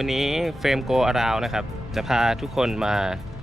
วันนี้เฟรมโกอาราวนะครับ จะพาทุกคนมา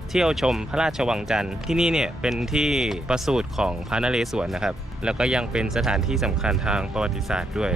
เที่ยวชมพระราชวังจันทร์ที่นี่เนี่ยเป็นที่ประสูติของพระนเรศวรนะครับ แล้วก็ยังเป็นสถานที่สำคัญทางประวัติศาสตร์ด้วย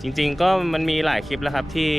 จริงๆก็มันมีหลายคลิปแล้วครับที่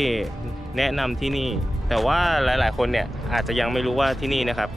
แนะนำที่นี่ แต่ว่าหลายๆคนเนี่ยอาจจะยังไม่รู้ว่าที่นี่นะครับ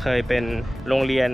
เคยเป็นโรงเรียน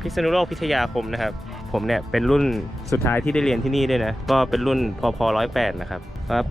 พิษณุโลกพิทยาคมนะครับ ผมเนี่ยเป็นรุ่นสุดท้ายที่ได้เรียนที่นี่ด้วยนะก็เป็นรุ่นพพร้อยแปดนะครับ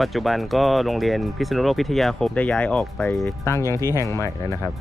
ปัจจุบันก็โรงเรียนพิษณุโลกพิทยาคมได้ย้ายออกไปตั้งยังที่แห่งใหม่แล้วนะครับ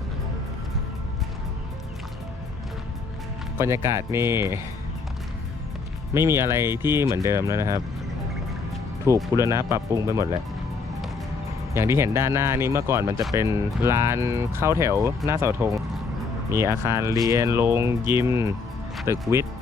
บรรยากาศนี่ไม่มีอะไรที่เหมือนเดิมแล้วนะครับ ถูกบูรณะปรับปรุงไปหมดแล้วอย่างที่เห็นด้านหน้านี้เมื่อก่อนมันจะเป็นลานเข้าแถวหน้าเสาธง มีอาคารเรียนโรงยิม ตึกวิทย์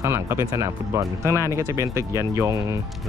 ข้างหลังก็เป็นสนามฟุตบอล ข้างหน้านี่ก็จะเป็นตึกยันยง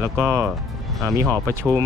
แล้วก็ มีหอประชุม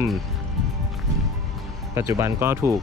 ปัจจุบันก็ถูก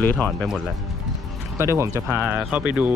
รื้อถอนไปหมดแล้ว ก็เดี๋ยวผมจะพาเข้าไปดู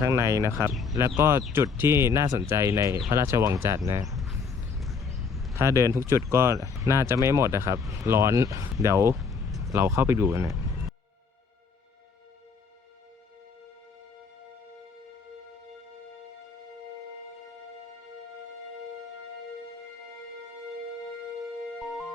ข้างในนะครับ แล้วก็จุดที่น่าสนใจในพระราชวังจันทร์นะ ถ้าเดินทุกจุดก็น่าจะไม่หมดนะครับ ร้อนเดี๋ยวเราเข้าไปดูกันนะ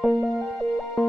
Música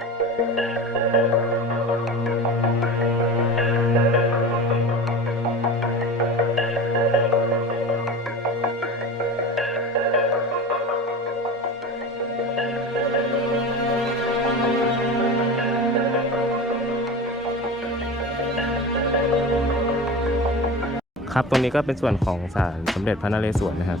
ครับตรงนี้ก็เป็นส่วนของศาลสมเด็จพระนเรศวรนะครับ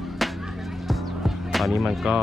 ตอนนี้มันก็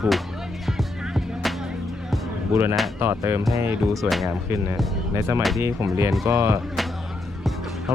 ถูกบูรณะต่อเติมให้ดูสวยงามขึ้นนะในสมัยที่ผมเรียนก็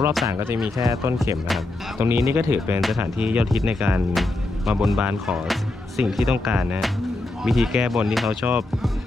รอบๆศาลก็จะมีแค่ต้นเข็มนะครับ ตรงนี้นี่ก็ถือเป็นสถานที่ยอดฮิตในการมาบนบานขอสิ่งที่ต้องการนะ วิธีแก้บนที่เขาชอบ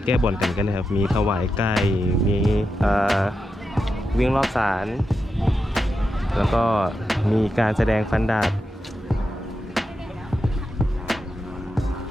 แก้บนกันกันนะครับ มีถวายไก่ มีเอ่อวิ่งรอบศาล แล้วก็มีการแสดงฟันดาบ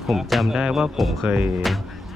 ผมจำได้ว่าผมเคย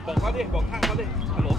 บอกเขาดิบอกข้างเขาดิฮัลโหล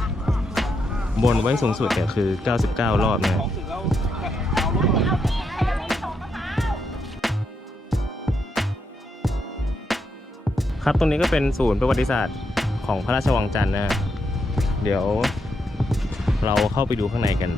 บนไว้สูงสุดเนี่ยคือ 99 รอบนะครับของถึงแล้วเอารถมา ครับตรงนี้ก็เป็นศูนย์ประวัติศาสตร์ของพระราชวังจันทร์นะ เดี๋ยวเราเข้าไปดูข้างในกัน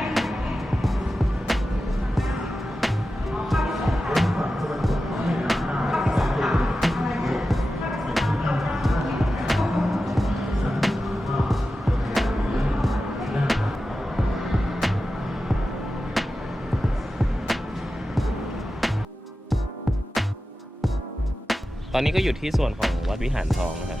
ตอนนี้ก็อยู่ที่ส่วนของวัดวิหารทองนะครับ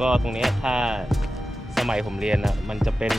ก็ตรงนี้ถ้าสมัยผมเรียนอะมันจะเป็น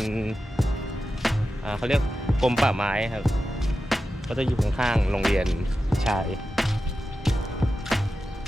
เขาเรียกกรมป่าไม้ครับ ก็จะอยู่ข้างๆโรงเรียนชาย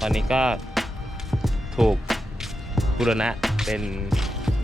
ตอนนี้ก็ถูกบูรณะเป็น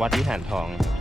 วัดวิหารทองครับ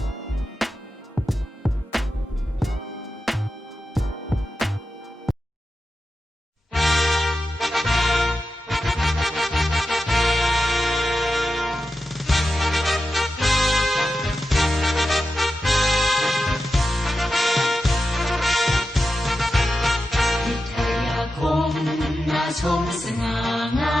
ชมสง่างา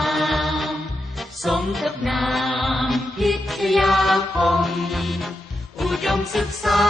ม สมกับนามพิทยาคมอุดมศึกษา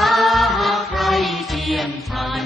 ใครเทียมทัน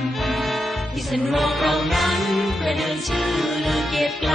ที่สนวงเรานั้นประเดินชื่อลือเกียรติไกล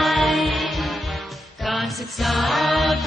การศึกษา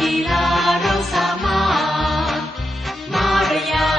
กีฬาเราสามารถ มารยา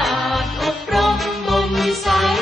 ทอบรมบ่มนิสัย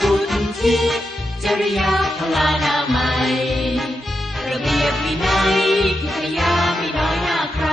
คุณที่จริยา ยบวินัยพิทยาไม่น้อยหน้าใคร